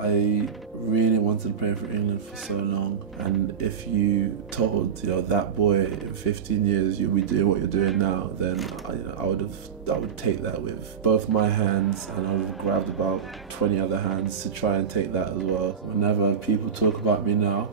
I really wanted to play for England for so long, and if you told you know that boy in 15 years you'll be doing what you're doing now, then I, you know, I would have I would take that with both my hands, and I would have grabbed about 20 other hands to try and take that as well. Whenever people talk about me now,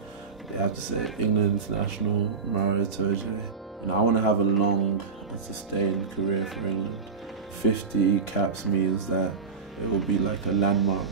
they have to say England international Maro Itoje. And I want to have a long and sustained career for England. 50 caps means that it will be like a landmark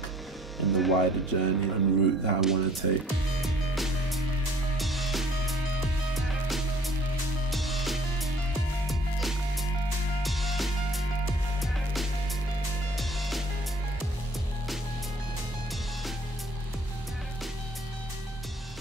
the wider journey and route that I want to take.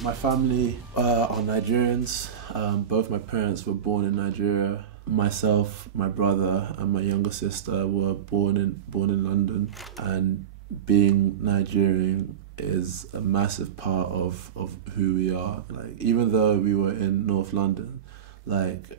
My family uh, are Nigerians. Um, both my parents were born in Nigeria. Myself, my brother, and my younger sister were born in born in London, and being Nigerian is a massive part of, of who we are. Like even though we were in North London, like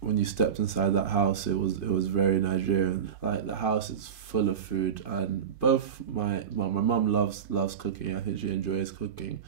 when you stepped inside that house it was it was very Nigerian. Like the house is full of food and both my well, my mum loves loves cooking, I think she enjoys cooking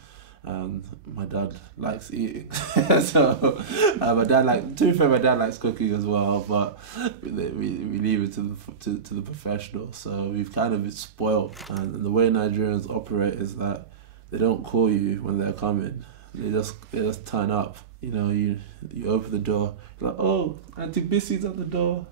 and my dad likes eating. so uh, my dad like to be fair, my dad likes cooking as well, but we, we leave it to the to, to the professional. So we've kind of been spoiled, and the way Nigerians operate is that they don't call you when they're coming. They just they just turn up. You know, you you open the door, like, oh, Auntie Bissy's at the door,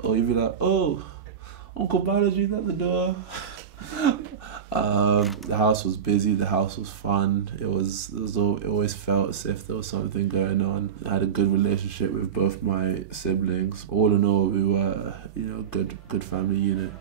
or you'd be like, oh, Uncle Balaji's at the door. Um, the house was busy. The house was fun. It was. It was. All, it always felt as if there was something going on. I had a good relationship with both my siblings. All in all, we were, you know, good, good family unit.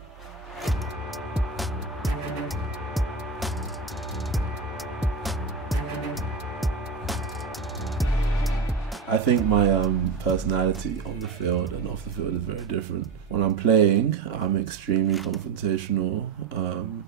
I think my um, personality on the field and off the field is very different. When I'm playing, I'm extremely confrontational. Um,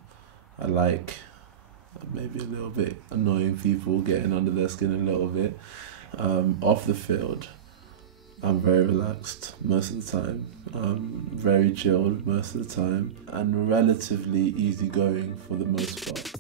I like maybe a little bit annoying people, getting under their skin a little bit. Um, off the field, I'm very relaxed most of the time. I'm very chilled most of the time, and relatively easygoing for the most part.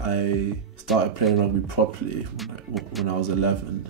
I started playing rugby properly when I, when I was 11.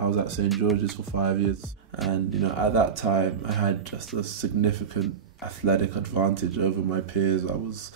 I was at St George's for five years. And you know, at that time, I had just a significant athletic advantage over my peers. I was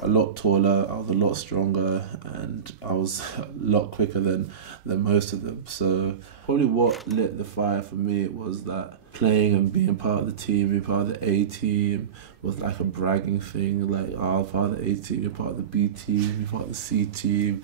a lot taller, I was a lot stronger, and I was a lot quicker than than most of them. So probably what lit the fire for me was that playing and being part of the team, being part of the A team was like a bragging thing. Like, oh, I'm part of the A team, you're part of the B team, you're part of the C team.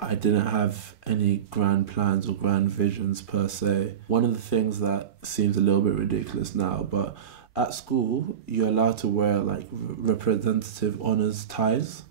I didn't have any grand plans or grand visions per se. One of the things that seems a little bit ridiculous now, but at school, you're allowed to wear like representative honours ties.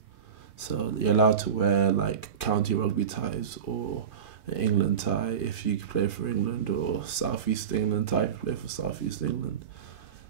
So you're allowed to wear like county rugby ties or England tie if you play for England or Southeast England tie if you play for Southeast England.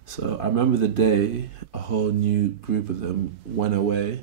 So I remember the day a whole new group of them went away.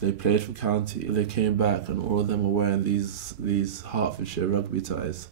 They played for county. They came back and all of them were wearing these these Hertfordshire rugby ties,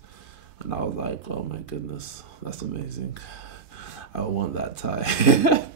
and I was like, oh my goodness, that's amazing. I want that tie.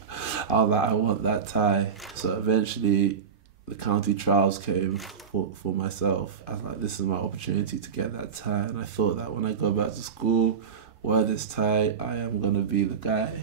I was like, I want that tie. So eventually the county trials came for, for myself. I was like, this is my opportunity to get that tie. And I thought that when I go back to school, wear this tie, I am going to be the guy.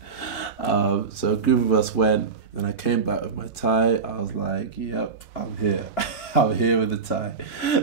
um, so a group of us went. Then I came back with my tie. I was like, yep, I'm here. I'm here with the tie.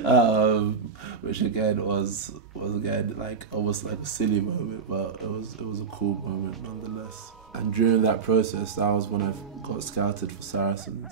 Um, which again was was again like almost like a silly moment, but it was it was a cool moment nonetheless. And during that process, that was when I got scouted for Saracens.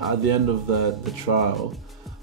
At the end of the, the trial,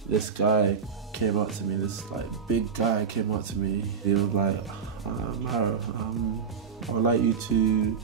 this guy came up to me, this like big guy came up to me. He was like, uh, um, I would like you to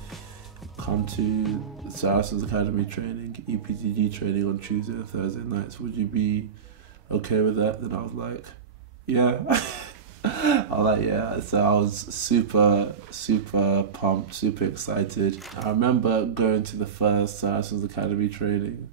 come to Saracens Academy training, EPDG training on Tuesday and Thursday nights. Would you be okay with that? Then I was like, yeah. I was like, yeah. So I was super, super pumped, super excited. I remember going to the first Saracens Academy training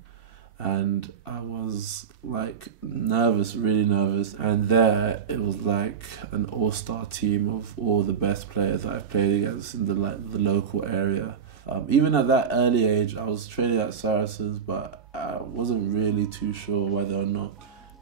and I was like nervous, really nervous. And there it was like an all-star team of all the best players that I've played against in the like the local area. Um, even at that early age, I was training at Saracens, but I wasn't really too sure whether or not,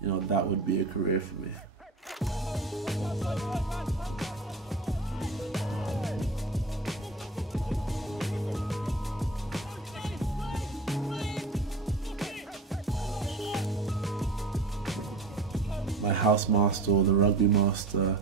you know, that would be a career for me. my housemaster or the rugby master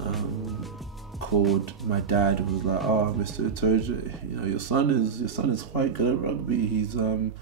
um, called my dad and was like, "Oh, Mr. Itoje, you know your son is your son is quite good at rugby. He's um,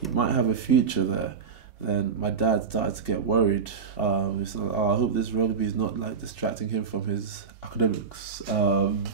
he might have a future there." Then my dad started to get worried. Um, he's like, "Oh, I hope this rugby is not like distracting him from his academics." Um,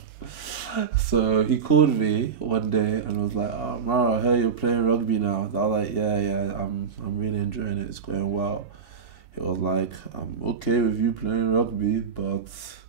so he called me one day and was like, "Oh, Maro, I heard you're playing rugby now." I was like, "Yeah, yeah, I'm I'm really enjoying it. It's going well." He was like, I'm okay with you playing rugby, but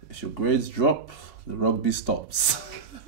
if your grades drop, the rugby stops.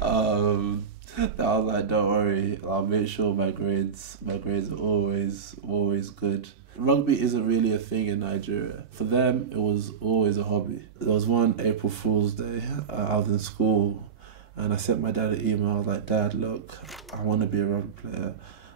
um, I was like, don't worry, I'll make sure my grades, my grades are always, always good. Rugby isn't really a thing in Nigeria. For them, it was always a hobby. There was one April Fool's Day. Uh, I was in school, and I sent my dad an email. I was like, Dad, look, I want to be a rugby player.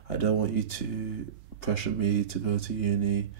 I don't want you to pressure me to go to uni.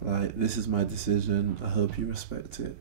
Like, this is my decision. I hope you respect it.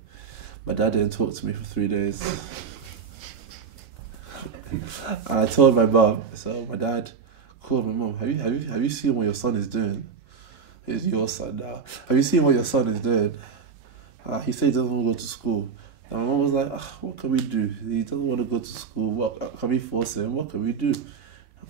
My dad didn't talk to me for three days. And I told my mom, so my dad called my mom, have you, have you, have you seen what your son is doing? It's your son now. Have you seen what your son is doing? Uh, he said he doesn't want to go to school. And my mom was like, ah, what can we do? He doesn't want to go to school. What can we force him? What can we do?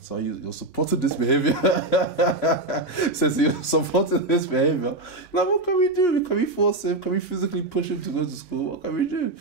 So you, you're supporting this behavior. Since you're supporting this behavior. Like, what can we do? Can we force him? Can we physically push him to go to school? What can we do?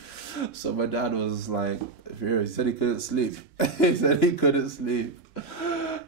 So my dad was like, he said he couldn't sleep. he said he couldn't sleep.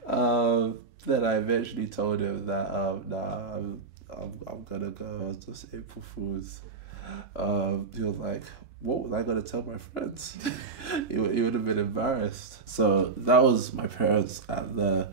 Um, then I eventually told him that um, nah, I'm, I'm, I'm gonna go. Just April Fools. Um, he was like, what was I going to tell my friends? he, he would have been embarrassed. So that was my parents at the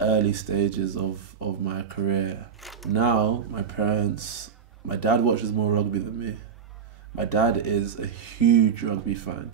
early stages of, of my career. Now, my parents, my dad watches more rugby than me. My dad is a huge rugby fan.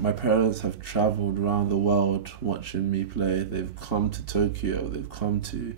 My parents have traveled around the world watching me play. They've come to Tokyo, they've come to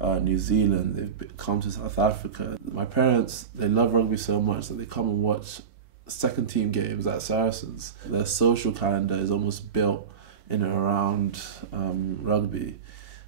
uh, New Zealand, they've come to South Africa. My parents, they love rugby so much that they come and watch second team games at Saracens. Their social calendar is almost built in and around um, rugby.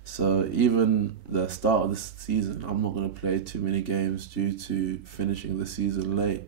So even the start of the season, I'm not going to play too many games due to finishing the season late.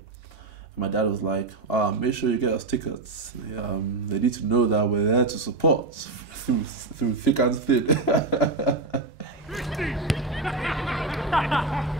My dad was like, "Ah, make sure you get us tickets. Um, they need to know that we're there to support through through thick and thin."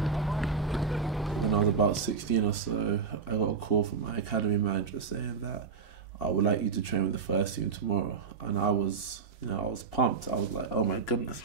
I was about 16 or so, I got a call from my academy manager saying that I would like you to train with the first team tomorrow. And I was, you know, I was pumped. I was like, oh my goodness.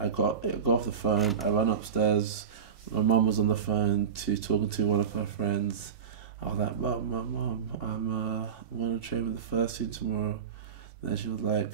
I got, I got off the phone, I ran upstairs. My mum was on the phone to talking to one of her friends. I was like, mum, mum, mum, I'm, uh, I'm going to train with the first team tomorrow. And then she was like,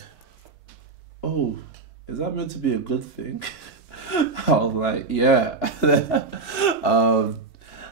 oh, is that meant to be a good thing? I was like, yeah. um,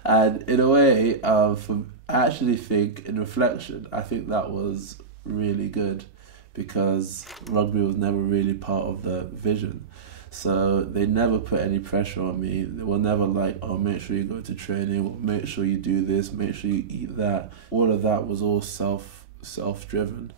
and in a way, um, from, I actually think, in reflection, I think that was really good because rugby was never really part of the vision. So they never put any pressure on me. They were never like, oh, make sure you go to training, make sure you do this, make sure you eat that. All of that was all self self driven.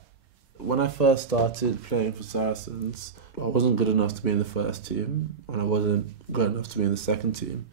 When I first started playing for Saracens, I wasn't good enough to be in the first team, and I wasn't good enough to be in the second team.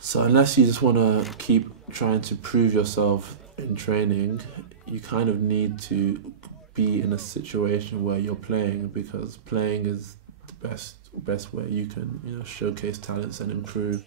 So unless you just want to keep trying to prove yourself in training, you kind of need to be in a situation where you're playing because playing is the best best way you can you know showcase talents and improve.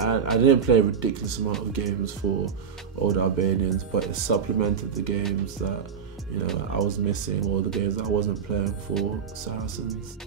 I, I didn't play a ridiculous amount of games for old Albanians, but it supplemented the games that you know I was missing or the games I wasn't playing for Saracens.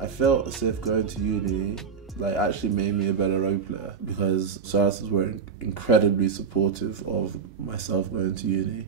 I felt as if going to uni like actually made me a better rugby player because Saracens were incredibly supportive of myself going to uni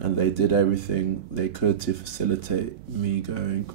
and they did everything they could to facilitate me going.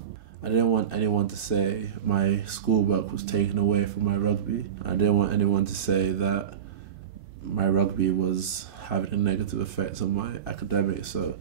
I didn't want anyone to say my schoolwork was taken away from my rugby. I didn't want anyone to say that my rugby was having a negative effect on my academics. So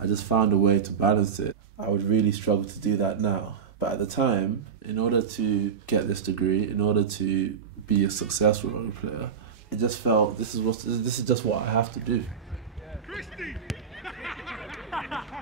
I just found a way to balance it. I would really struggle to do that now. But at the time, in order to get this degree, in order to be a successful rugby player, it just felt this is what this is just what I have to do.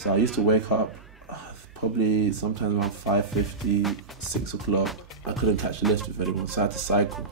So I used to wake up uh, probably sometimes around 5.50, 6 o'clock. I couldn't catch a lift with anyone, so I had to cycle.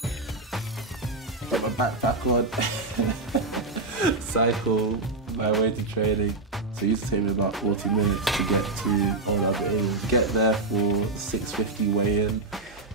Put my backpack on, cycle my way to training. So it used to take me about 40 minutes to get to Old Albanians Get there for 6.50 weigh-in,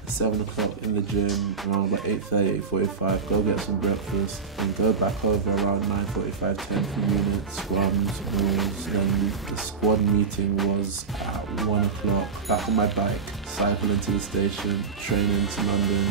7 o'clock in the gym, around about 8.30, 8.45, go get some breakfast, and go back over around 9.45, 10 for units, scrums. Then the squad meeting was at 1 o'clock, back on my bike, cycle into the station, train to London,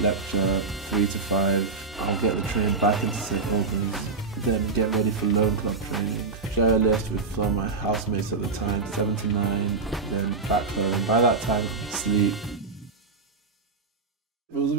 lecture 3 to 5, I'll get the train back into St Albans, then get ready for Loan Club training. Share a list with some of my housemates at the time, 7 to 9, then back home. By that time, sleep,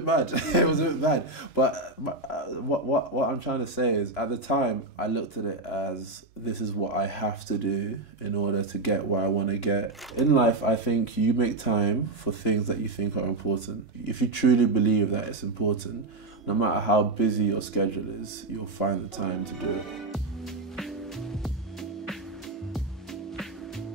bit bad. it was a bit bad. But, but uh, what what what I'm trying to say is, at the time, I looked at it as this is what I have to do in order to get where I want to get. In life, I think you make time for things that you think are important. If you truly believe that it's important, no matter how busy your schedule is, you'll find the time to do it.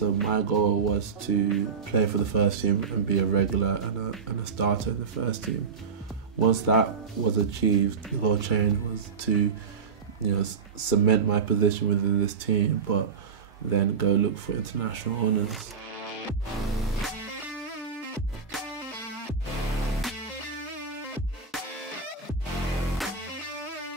So my goal was to play for the first team and be a regular and a, and a starter in the first team. Once that was achieved, the whole change was to, you know, cement my position within this team, but then go look for international honours.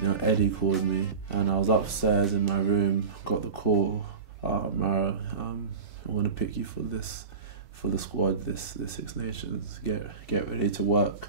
You know, Eddie called me and I was upstairs in my room, got the call, uh, Maro, um, I want to pick you for this, for the squad, this, this Six Nations, get, get ready to work.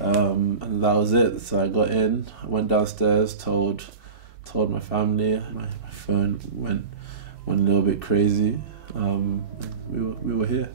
Um, and that was it. So I got in, I went downstairs, told, told my family, my, my phone went, went a little bit crazy. Um, we were, we were here.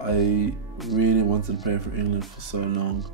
I really wanted to play for England for so long.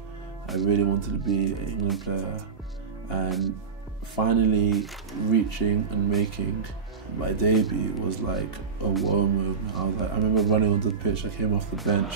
I really wanted to be an England player and finally reaching and making my debut was like a wow moment. I was like, I remember running onto the pitch, I came off the bench.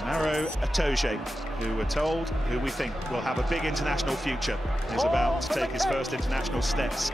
Maro Itoje, who we're told, who we think will have a big international future, is about to take his first international steps,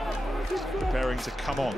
preparing to come on.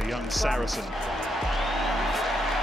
The young Saracen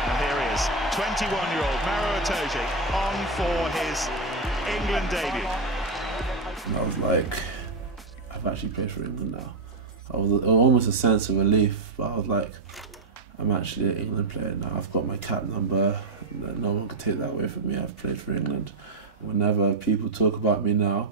and here he is, 21-year-old Maro Itoje on for his England debut. And I was like, I've actually played for England now. I was almost a sense of relief, but I was like, I'm actually an England player now. I've got my cap number. No one can take that away from me. I've played for England. Whenever people talk about me now,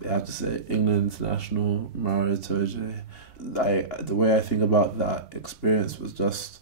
they have to say England international, Maro Itoje. I, the way I think about that experience was just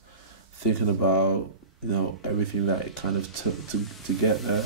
thinking about you know, everything that it kind of took to, to get there.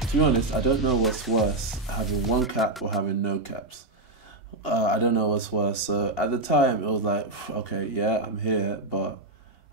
To be honest, I don't know what's worse, having one cap or having no caps uh, I don't know what's worse. So at the time, it was like, okay, yeah, I'm here, but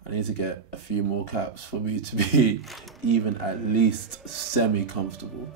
I need to get a few more caps for me to be even at least semi comfortable.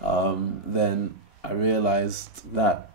Um, then I realized that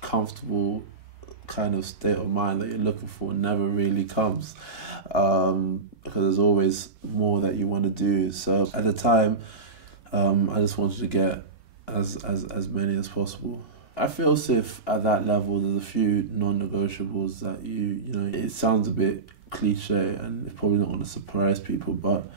comfortable kind of state of mind that you're looking for never really comes um, because there's always more that you want to do. So at the time, um, I just wanted to get as, as, as many as possible. I feel as if at that level. There's a few non-negotiables that you you know. It sounds a bit cliche and it's probably not going to surprise people, but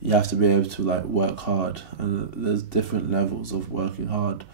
you have to be able to like work hard, and there's different levels of working hard.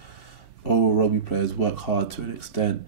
All rugby players work hard to an extent,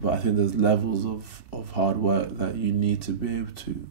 but I think there's levels of, of hard work that you need to be able to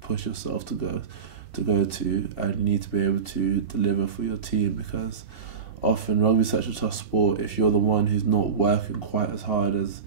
push yourself to go to go to and need to be able to deliver for your team because often rugby is such a tough sport. If you're the one who's not working quite as hard as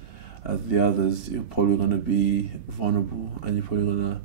as the others you're probably going to be vulnerable and you're probably going to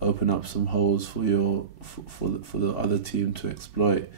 open up some holes for your for, for the, for the other team to exploit.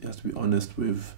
You have to be honest with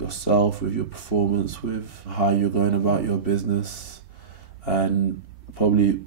yourself with your performance with how you're going about your business. And probably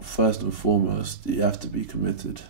first and foremost you have to be committed.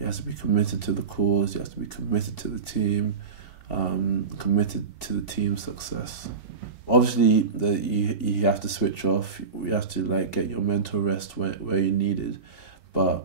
You have to be committed to the cause you have to be committed to the team um, committed to the team's success obviously the, you you have to switch off you have to like get your mental rest where, where you need it but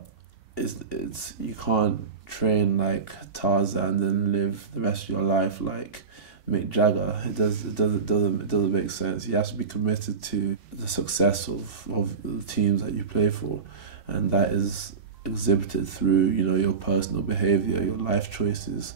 it's it's you can't train like Tarzan and then live the rest of your life like Mick Jagger. It does it doesn't doesn't it doesn't make sense. You have to be committed to the success of, of the teams that you play for, and that is exhibited through you know your personal behavior, your life choices,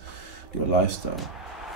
your lifestyle.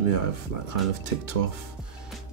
Unfortunately, I've like kind of ticked off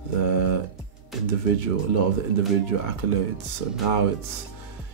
the individual, a lot of the individual accolades. So now it's,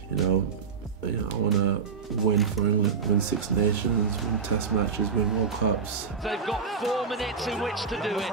you know, you know, I want to win for England, win Six Nations, win Test matches, win World Cups. They've got four minutes in which to do it.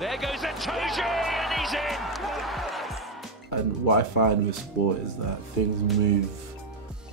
There goes Itoje, and he's in. And what I find with sport is that things move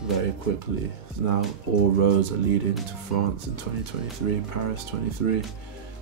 very quickly. Now all roads are leading to France in 2023, Paris 23.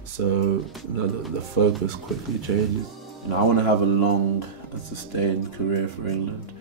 So the, the focus quickly changes. You know, I want to have a long and sustained career for England.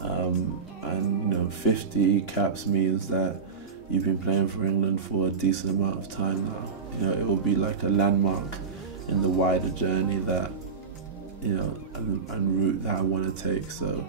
Um, and you know, 50 caps means that you've been playing for England for a decent amount of time now. You know, it will be like a landmark in the wider journey that you know and, and route that I want to take. So,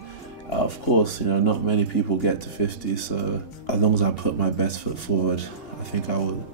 uh, of course, you know, not many people get to 50. So, as long as I put my best foot forward, I think I will.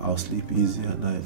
I'll sleep easy at night.